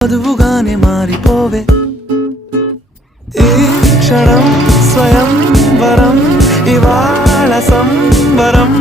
చదువుగానే మారిపోవే. ఈ క్షణం స్వయం వరం ఇవాళ సంవరం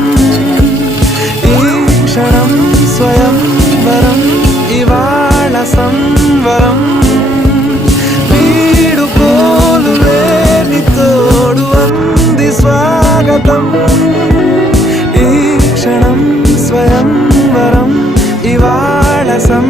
ఈ క్షణం స్వయం వరం ఇవాళ సంవరం వీడు పోలు లేని తోడు అంది స్వాగతం. ఈ క్షణం స్వయం వరం ఇవాళ సం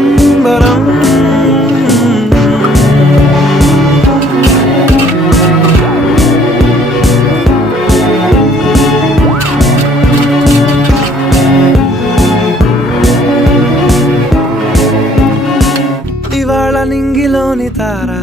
ఇవాళ నింగిలోని తార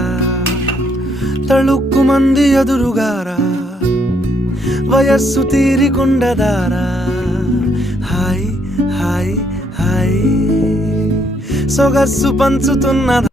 తళుక్కు మంది ఎదురుగారా వయస్సు తీరికుండదారా హాయ్ హాయ్ హాయ్ సొగస్సు పంచుతున్నదా